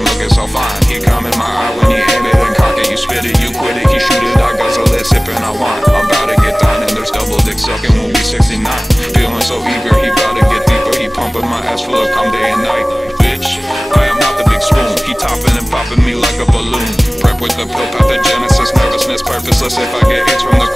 Looking so fine, he come in my eye when he aim it and cock it. You spit it, you quit it, he shoot it. I guzzle it, sipping I want. I'm about to get done and there's double dick sucking when we 69. Feeling so eager, he about to get deeper. He pumping my ass full of cum day and night. Bitch, I am not the big spoon. He topping and popping me like a balloon. PrEP with the pill pathogenesis, nervousness, purposeless. If I get hits from the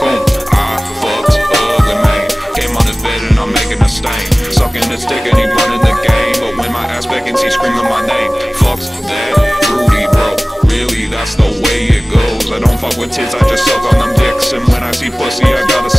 screaming my name. Fucks that fruity, bro. Really, that's the way it goes. I don't fuck with tits, I just suck on them dicks. And when I see pussy, I gotta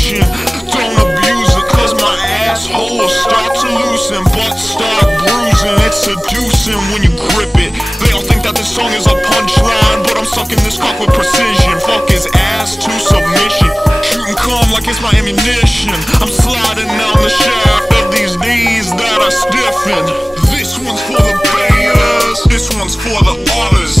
start bruising. It's seducing when you grip it. They all think that this song is a punchline, but I'm sucking this cock with precision. Fuck his ass to submission. Shooting cum like it's my ammunition. I'm sliding down the shaft of these knees that are stiffened. This one's for the bayers. This one's for the otters.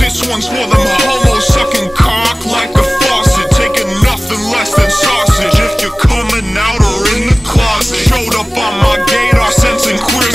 This one's for them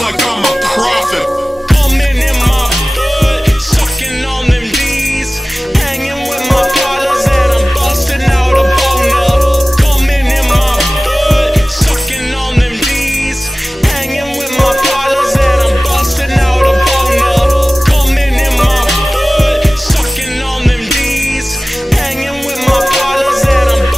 like I'm a